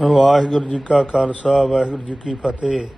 ਵਾਹਿਗੁਰੂ ਜੀ ਕਾ ਖਾਲਸਾ, ਵਾਹਿਗੁਰੂ ਜੀ ਕੀ ਫਤਿਹ।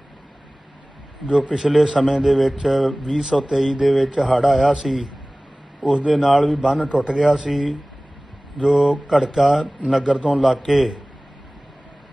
ਜੋ ਪਿਛਲੇ ਸਮੇਂ ਦੇ ਵਿੱਚ 2023 ਦੇ ਵਿੱਚ ਹੜ੍ਹ ਆਇਆ ਸੀ, ਉਸ ਦੇ ਨਾਲ ਵੀ ਬੰਨ ਟੁੱਟ ਗਿਆ ਸੀ, ਜੋ ਘੜਕਾ ਨਗਰ ਤੋਂ ਲਾ ਕੇ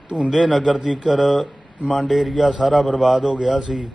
ਧੁੰਦੇ ਨਗਰ ਤੀਕਰ ਮੰਡ ਏਰੀਆ ਸਾਰਾ ਬਰਬਾਦ ਹੋ ਗਿਆ ਸੀ।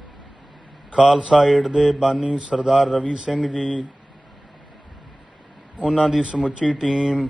ਖਾਲਸਾ ਏਡ ਦੇ ਬਾਨੀ ਸਰਦਾਰ ਰਵੀ ਸਿੰਘ ਜੀ, ਉਹਨਾਂ ਦੀ ਸਮੁੱਚੀ ਟੀਮ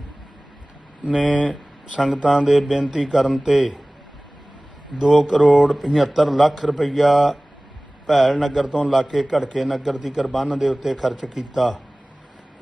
ਨੇ ਸੰਗਤਾਂ ਦੇ ਬੇਨਤੀ ਕਰਨ ਤੇ 2 ਕਰੋੜ 75 ਲੱਖ ਰੁਪਈਆ ਭੈਲ ਨਗਰ ਤੋਂ ਲਾ ਕੇ ਘੜਕੇ ਨਗਰ ਦੀ ਬੰਨ ਦੇ ਉੱਤੇ ਖਰਚ ਕੀਤਾ,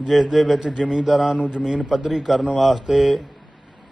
ਜਿਸ ਦੇ ਵਿੱਚ ਜ਼ਮੀਂਦਾਰਾਂ ਨੂੰ ਜ਼ਮੀਨ ਪੱਧਰੀ ਕਰਨ ਵਾਸਤੇ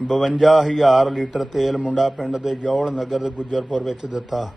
52000 ਲੀਟਰ ਤੇਲ ਮੁੰਡਾ ਪਿੰਡ ਦੇ ਜੌਲ ਨਗਰ ਦੇ ਗੁੱਜਰਪੁਰ ਵਿੱਚ ਦਿੱਤਾ।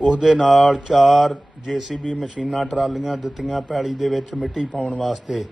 ਉਸ ਦੇ ਨਾਲ ਚਾਰ ਜੀਸੀਬੀ ਮਸ਼ੀਨਾਂ ਟਰਾਲੀਆਂ ਦਿੱਤੀਆਂ ਪੈਲੀ ਦੇ ਵਿੱਚ ਮਿੱਟੀ ਪਾਉਣ ਵਾਸਤੇ।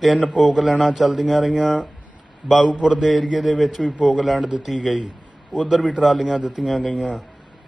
ਤਿੰਨ ਪੋਕ ਲੈਣਾ ਚੱਲਦੀਆਂ ਰਹੀਆਂ। ਬਾਊਪੁਰ ਦੇ ਏਰੀਏ ਦੇ ਵਿੱਚ ਵੀ ਪੋਕ ਦਿੱਤੀ ਗਈ। ਉਧਰ ਵੀ ਟਰਾਲੀਆਂ ਦਿੱਤੀਆਂ ਗਈਆਂ।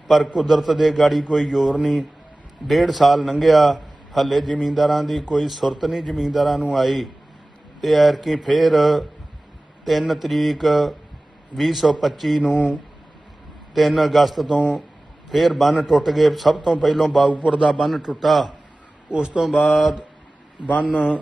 ਪਰ ਕੁਦਰਤ ਦੇ ਗਾੜੀ ਕੋਈ ਜ਼ੋਰ ਨਹੀਂ। ਡੇਢ ਸਾਲ ਲੰਘਿਆ। ਹੱਲੇ ਜ਼ਮੀਂਦਾਰਾਂ ਦੀ ਕੋਈ ਸੁਰਤ ਨਹੀਂ ਜ਼ਮੀਂਦਾਰਾਂ ਨੂੰ ਆਈ। ਤੇ ਐਰਕੀ ਫੇਰ 3 ਤਰੀਕ 2025 ਨੂੰ 3 ਅਗਸਤ ਤੋਂ ਫੇਰ ਬੰਨ ਟੁੱਟ ਗਏ। ਸਭ ਤੋਂ ਪਹਿਲਾਂ ਬਾਗਪੁਰ ਦਾ ਬੰਨ ਟੁੱਟਾ। ਉਸ ਤੋਂ ਬਾਅਦ ਬੰਨ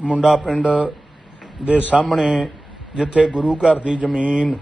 ਮੁੰਡਾ ਪਿੰਡ ਦੇ ਸਾਹਮਣੇ ਜਿੱਥੇ ਗੁਰੂ ਘਰ ਦੀ ਜ਼ਮੀਨ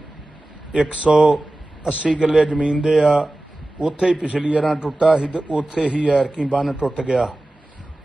180 ਕਿੱਲੇ ਜ਼ਮੀਨ ਦੇ ਆ, ਉੱਥੇ ਹੀ ਪਿਛਲੀ ਵਾਰਾਂ ਟੁੱਟਾ ਸੀ ਤੇ ਉੱਥੇ ਹੀ ਐਰਕੀ ਬੰਨ ਟੁੱਟ ਗਿਆ।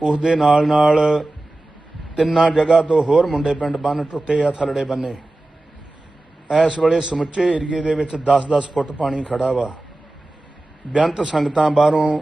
ਉਸ ਦੇ ਨਾਲ ਨਾਲ ਤਿੰਨਾਂ ਜਗ੍ਹਾ ਤੋਂ ਹੋਰ ਮੁੰਡੇ ਪਿੰਡ ਬੰਨ ਟੁੱਟੇ ਆ, ਥਲੜੇ ਬੰਨੇ। ਇਸ ਵੇਲੇ ਸਮੁੱਚੇ ਏਰੀਏ ਦੇ ਵਿੱਚ 10-10 ਫੁੱਟ ਪਾਣੀ ਖੜਾ ਵਾ। ਬੇਅੰਤ ਸੰਗਤਾਂ ਬਾਹਰੋਂ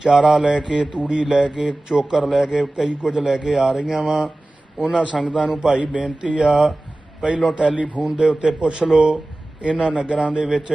ਚਾਰਾ ਲੈ ਕੇ, ਤੂੜੀ ਲੈ ਕੇ, ਚੋਕਰ ਲੈ ਕੇ, ਕਈ ਕੁਝ ਲੈ ਕੇ ਆ ਰਹੀਆਂ ਵਾ। ਉਹਨਾਂ ਸੰਗਤਾਂ ਨੂੰ ਭਾਈ ਬੇਨਤੀ ਆ ਪਹਿਲੋਂ ਟੈਲੀਫੋਨ ਦੇ ਉੱਤੇ ਪੁੱਛ ਲਓ, ਇਹਨਾਂ ਨਗਰਾਂ ਦੇ ਵਿੱਚ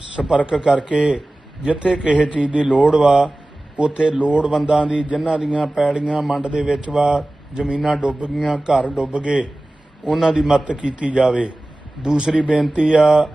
ਸੰਪਰਕ ਕਰਕੇ ਜਿੱਥੇ ਕਿਸੇ ਚੀਜ਼ ਦੀ ਲੋੜ ਵਾ, ਉੱਥੇ ਲੋੜਵੰਦਾਂ ਦੀ ਜਿਨ੍ਹਾਂ ਦੀਆਂ ਪੈੜੀਆਂ ਮੰਡ ਦੇ ਵਿੱਚ ਵਾ, ਜ਼ਮੀਨਾਂ ਡੁੱਬ ਗਈਆਂ, ਘਰ ਡੁੱਬ ਗਏ, ਉਹਨਾਂ ਦੀ ਮਦਦ ਕੀਤੀ ਜਾਵੇ। ਦੂਸਰੀ ਬੇਨਤੀ ਆ,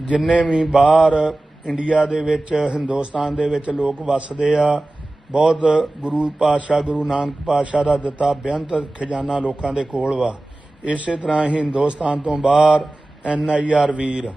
ਜਿੰਨੇ ਵੀ ਬਾਹਰ ਇੰਡੀਆ ਦੇ ਵਿੱਚ, ਹਿੰਦੁਸਤਾਨ ਦੇ ਵਿੱਚ ਲੋਕ ਵੱਸਦੇ ਆ, ਬਹੁਤ ਗੁਰੂ ਪਾਤਸ਼ਾਹ, ਗੁਰੂ ਨਾਨਕ ਪਾਤਸ਼ਾਹ ਦਾ ਦਿੱਤਾ ਬੇਅੰਤ ਖਜ਼ਾਨਾ ਲੋਕਾਂ ਦੇ ਕੋਲ ਵਾ। ਇਸੇ ਤਰ੍ਹਾਂ ਹੀ ਹਿੰਦੁਸਤਾਨ ਤੋਂ ਬਾਹਰ ਐਨ ਆਈ ਆਰ ਵੀਰ,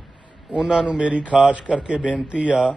ਉਹਨਾਂ ਨੂੰ ਮੇਰੀ ਖਾਸ ਕਰਕੇ ਬੇਨਤੀ ਆ,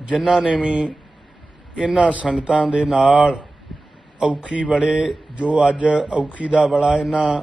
ਜਿਨ੍ਹਾਂ ਨੇ ਵੀ ਇਹਨਾਂ ਸੰਗਤਾਂ ਦੇ ਨਾਲ ਔਖੀ ਬੜੇ ਜੋ ਅੱਜ ਔਖੀ ਦਾ ਬੜਾ ਇਹਨਾਂ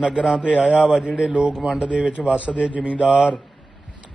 ਨਗਰਾਂ ਤੇ ਆਇਆ ਵਾ, ਜਿਹੜੇ ਲੋਕ ਮੰਡ ਦੇ ਵਿੱਚ ਵੱਸਦੇ ਜ਼ਮੀਂਦਾਰ,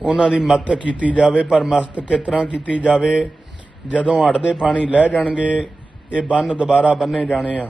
ਉਹਨਾਂ ਦੀ ਮਦਦ ਕੀਤੀ ਜਾਵੇ, ਪਰ ਮਸਤ ਕਿਸ ਤਰ੍ਹਾਂ ਕੀਤੀ ਜਾਵੇ? ਜਦੋਂ ਹੜਦੇ ਪਾਣੀ ਲੈ ਜਾਣਗੇ, ਇਹ ਬੰਨ ਦੁਬਾਰਾ ਬੰਨੇ ਜਾਣੇ ਆ।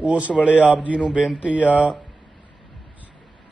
ਉਸ ਵੇਲੇ ਆਪ ਜੀ ਨੂੰ ਬੇਨਤੀ ਆ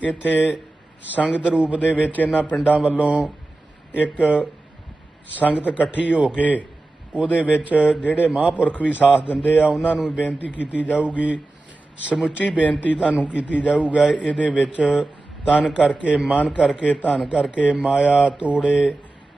ਇੱਥੇ ਸੰਗਤ ਰੂਪ ਦੇ ਵਿੱਚ ਇਹਨਾਂ ਪਿੰਡਾਂ ਵੱਲੋਂ ਇੱਕ ਸੰਗਤ ਇਕੱਠੀ ਹੋ ਕੇ ਉਹਦੇ ਵਿੱਚ ਜਿਹੜੇ ਮਹਾਂਪੁਰਖ ਵੀ ਸਾਥ ਦਿੰਦੇ ਆ, ਉਹਨਾਂ ਨੂੰ ਵੀ ਬੇਨਤੀ ਕੀਤੀ ਜਾਊਗੀ। ਸਮੁੱਚੀ ਬੇਨਤੀ ਤੁਹਾਨੂੰ ਕੀਤੀ ਜਾਊਗਾ, ਇਹਦੇ ਵਿੱਚ ਤਨ ਕਰਕੇ, ਮਨ ਕਰਕੇ, ਧਨ ਕਰਕੇ, ਮਾਇਆ, ਤੋੜੇ,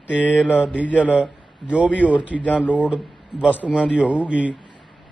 ਤੇਲ, ਡੀਜ਼ਲ, ਜੋ ਵੀ ਹੋਰ ਚੀਜ਼ਾਂ ਲੋੜ ਵਸਤੂਆਂ ਦੀ ਹੋਊਗੀ,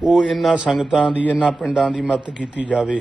ਉਹ ਇਹਨਾਂ ਸੰਗਤਾਂ ਦੀ, ਇਹਨਾਂ ਪਿੰਡਾਂ ਦੀ ਮਦਦ ਕੀਤੀ ਜਾਵੇ।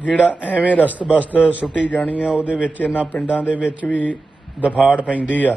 ਜਿਹੜਾ ਐਵੇਂ ਰਸਤ-ਬਸਤ ਸੁੱਟੀ ਜਾਣੀ ਆ, ਉਹਦੇ ਵਿੱਚ ਇਹਨਾਂ ਪਿੰਡਾਂ ਦੇ ਵਿੱਚ ਵੀ ਦਫਾੜ ਪੈਂਦੀ ਆ।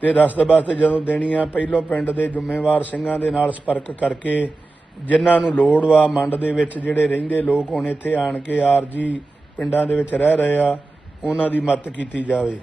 ਤੇ ਰਸਤ-ਬਸਤ ਜਦੋਂ ਦੇਣੀ ਆ ਪਹਿਲੋਂ ਪਿੰਡ ਦੇ ਜ਼ਿੰਮੇਵਾਰ ਸਿੰਘਾਂ ਦੇ ਨਾਲ ਸੰਪਰਕ ਕਰਕੇ ਜਿਨ੍ਹਾਂ ਨੂੰ ਲੋੜ ਵਾ, ਮੰਡ ਦੇ ਵਿੱਚ ਜਿਹੜੇ ਰਹਿੰਦੇ ਲੋਕ ਹੁਣ ਇੱਥੇ ਆਣ ਕੇ ਆਰਜੀ ਪਿੰਡਾਂ ਦੇ ਵਿੱਚ ਰਹਿ ਰਹੇ ਆ, ਉਹਨਾਂ ਦੀ ਮਦਦ ਕੀਤੀ ਜਾਵੇ।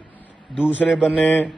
ਦੂਸਰੇ ਬੰਨੇ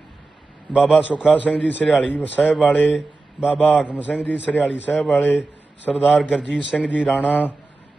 ਬਾਬਾ ਸੁਖਾ ਸਿੰਘ ਜੀ ਸਰਿਆਲੀ ਸਾਹਿਬ ਵਾਲੇ, ਬਾਬਾ ਹਾਕਮ ਸਿੰਘ ਜੀ ਸਰਿਆਲੀ ਸਾਹਿਬ ਵਾਲੇ, ਸਰਦਾਰ ਗਰਜੀਤ ਸਿੰਘ ਜੀ ਰਾਣਾ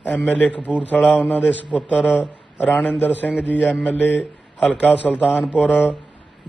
ਐਮਐਲਏ ਕਪੂਰਥਲਾ, ਉਹਨਾਂ ਦੇ ਸੁਪੁੱਤਰ ਰਾਣਿੰਦਰ ਸਿੰਘ ਜੀ ਐਮਐਲਏ ਹਲਕਾ ਸੁਲਤਾਨਪੁਰ,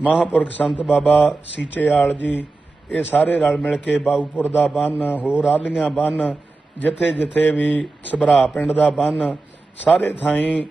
ਮਹਾਂਪੁਰਖ ਸੰਤ ਬਾਬਾ ਸੀਚੇਆਲ ਜੀ, ਇਹ ਸਾਰੇ ਰਲ ਮਿਲ ਕੇ ਬਾਊਪੁਰ ਦਾ ਬੰਨ, ਹੋਰ ਆਲੀਆਂ ਬੰਨ ਜਿੱਥੇ ਜਿੱਥੇ ਵੀ ਸਭਰਾ ਪਿੰਡ ਦਾ ਬੰਨ, ਸਾਰੇ ਥਾਈਂ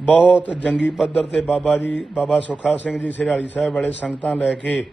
ਬਹੁਤ ਜੰਗੀ ਪੱਧਰ ਤੇ ਬਾਬਾ ਜੀ, ਬਾਬਾ ਸੁਖਾ ਸਿੰਘ ਜੀ, ਸਿਰਾਲੀ ਸਾਹਿਬ ਵਾਲੇ ਸੰਗਤਾਂ ਲੈ ਕੇ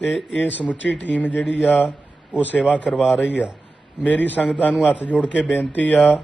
ਤੇ ਇਹ ਸਮੁੱਚੀ ਟੀਮ ਜਿਹੜੀ ਆ, ਉਹ ਸੇਵਾ ਕਰਵਾ ਰਹੀ ਆ। ਮੇਰੀ ਸੰਗਤਾਂ ਨੂੰ ਹੱਥ ਜੋੜ ਕੇ ਬੇਨਤੀ ਆ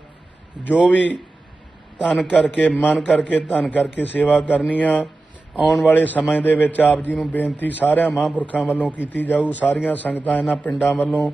ਜੋ ਵੀ ਤਨ ਕਰਕੇ, ਮਨ ਕਰਕੇ, ਧਨ ਕਰਕੇ ਸੇਵਾ ਕਰਨੀ ਆ, ਆਉਣ ਵਾਲੇ ਸਮੇਂ ਦੇ ਵਿੱਚ ਆਪ ਜੀ ਨੂੰ ਬੇਨਤੀ ਸਾਰਿਆਂ ਮਹਾਂਪੁਰਖਾਂ ਵੱਲੋਂ ਕੀਤੀ ਜਾਊ, ਸਾਰੀਆਂ ਸੰਗਤਾਂ ਇਹਨਾਂ ਪਿੰਡਾਂ ਵੱਲੋਂ।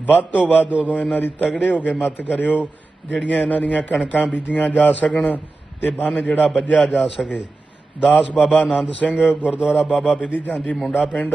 ਵੱਧ ਤੋਂ ਵੱਧ ਉਦੋਂ ਇਹਨਾਂ ਦੀ ਤਗੜੇ ਹੋ ਕੇ ਮਤ ਕਰਿਓ, ਜਿਹੜੀਆਂ ਇਹਨਾਂ ਦੀਆਂ ਕਣਕਾਂ ਬੀਜੀਆਂ ਜਾ ਸਕਣ ਤੇ ਬੰਨ ਜਿਹੜਾ ਵੱਜਿਆ ਜਾ ਸਕੇ। ਦਾਸ ਬਾਬਾ ਆਨੰਦ ਸਿੰਘ, ਗੁਰਦੁਆਰਾ ਬਾਬਾ ਬਿਧੀ ਚੰਦ ਜੀ ਮੁੰਡਾ ਪਿੰਡ,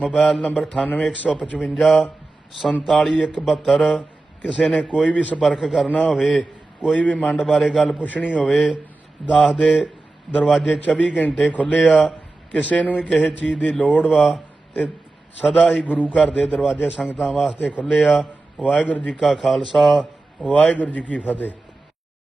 ਮੋਬਾਈਲ ਨੰਬਰ 98155 47172 ਕਿਸੇ ਨੇ ਕੋਈ ਵੀ ਸੰਪਰਕ ਕਰਨਾ ਹੋਵੇ, ਕੋਈ ਵੀ ਮੰਡ ਬਾਰੇ ਗੱਲ ਪੁੱਛਣੀ ਹੋਵੇ, ਦਾਸ ਦੇ ਦਰਵਾਜ਼ੇ 24 ਘੰਟੇ ਖੁੱਲੇ ਆ, ਕਿਸੇ ਨੂੰ ਵੀ ਕਿਸੇ ਚੀਜ਼ ਦੀ ਲੋੜ ਵਾ, ਤੇ ਸਦਾ ਹੀ ਗੁਰੂ ਘਰ ਦੇ ਦਰਵਾਜ਼ੇ ਸੰਗਤਾਂ ਵਾਸਤੇ ਖੁੱਲੇ ਆ। ਵਾਹਿਗੁਰੂ ਜੀ ਕਾ ਖਾਲਸਾ, ਵਾਹਿਗੁਰੂ ਜੀ ਕੀ ਫਤਿਹ।